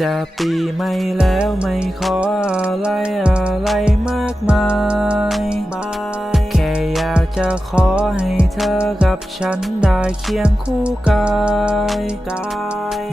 จะปีไม่แล้วไม่ขออะไรอะไรมากมายแค่อยากจะขอให้เธอกับฉันได้เคียงคู่กาย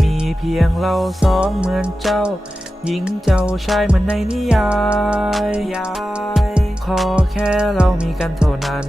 มีเพียงเราสองเหมือนเจ้า หญิงเจ้าชายเหมือนในนิยายขอแค่เรามีกันเท่านั้น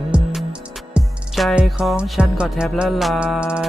ใจของฉันก็แทบละลา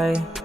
ยโว้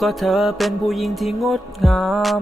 ก็เธอเป็นผู้หญิงที่งดงาม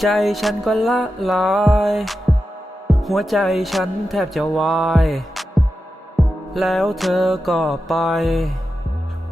ใจฉันก็ละลาย หัวใจฉันแทบจะวาย แล้วเธอก็ไป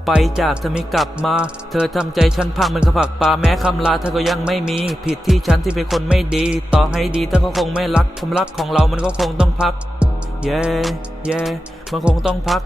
ไปจากเธอไม่กลับมา เธอทำใจฉันพังเหมือนกระผักปลาแม้คำลาเธอก็ยังไม่มี ผิดที่ฉันที่เป็นคนไม่ดี ต่อให้ดีเธอก็คงไม่รักความรักของเรามันก็คงต้องพัก เย่เย่มันคงต้องพัก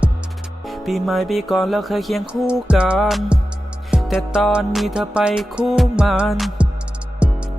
ปีใหม่ปีก่อนเราเคยเคียงคู่กัน แต่ตอนนี้เธอไปคู่มัน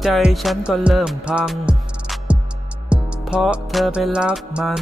ใจฉันก็เริ่มพัง เพราะเธอไปรักมัน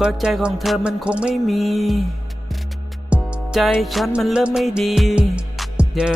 ก็ใจของเธอมันคงไม่มี ใจฉันมันเริ่มไม่ดีเย่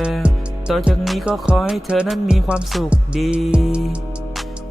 ต่อจากนี้ก็ขอให้เธอนั้นมีความสุขดี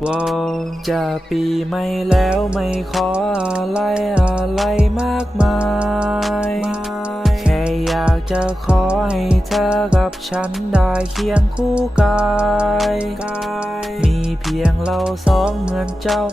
ว้าวจะปีไม่แล้วไม่ขออะไรอะไรมากมาย แค่อยากจะขอให้เธอกับฉันได้เคียงคู่กาย มีเพียงเราสองเหมือนเจ้า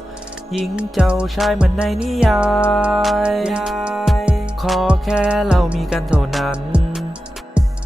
หญิงเจ้าชายเหมือนในนิยาย ขอแค่เรามีกันเท่านั้น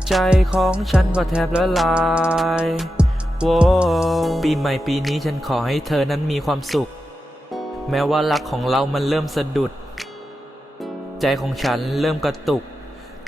ใจของฉันก็แทบละลายโว้ ปีใหม่ปีนี้ฉันขอให้เธอนั้นมีความสุข แม้ว่ารักของเรามันเริ่มสะดุด ใจของฉันเริ่มกระตุก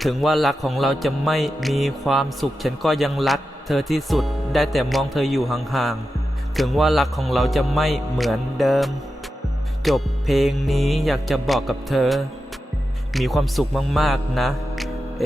ถึงว่ารักของเราจะไม่มีความสุข ฉันก็ยังรัก เธอที่สุดได้แต่มองเธออยู่ห่างๆ ถึงว่ารักของเราจะไม่เหมือนเดิม จบเพลงนี้อยากจะบอกกับเธอ มีความสุขมากๆนะ เอ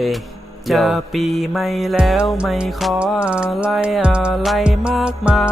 จะปีไม่แล้วไม่ขออะไรอะไรมากมา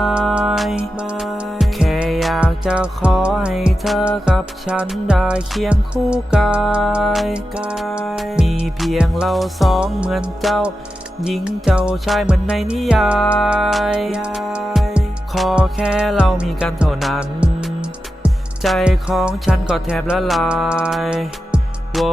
ย แค่อยากจะขอให้เธอกับฉันได้เคียงคู่กายมีเพียงเราสองเหมือนเจ้า หญิงเจ้าชายเหมือนในนิยาย ขอแค่เรามีกันเท่านั้น ใจของฉันก็แทบละลาย โว้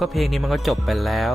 ก็เพลงนี้มันก็จบไปแล้ว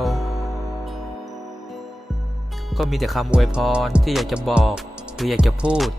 ก็มีแต่คำอวยพรที่อยากจะบอกหรืออยากจะพูด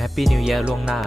Happy New Year ล่วงหน้า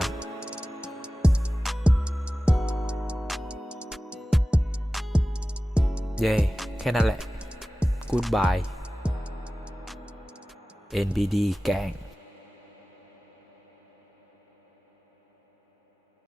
เย้แค่นั้นแหละ Goodbye NBD Gang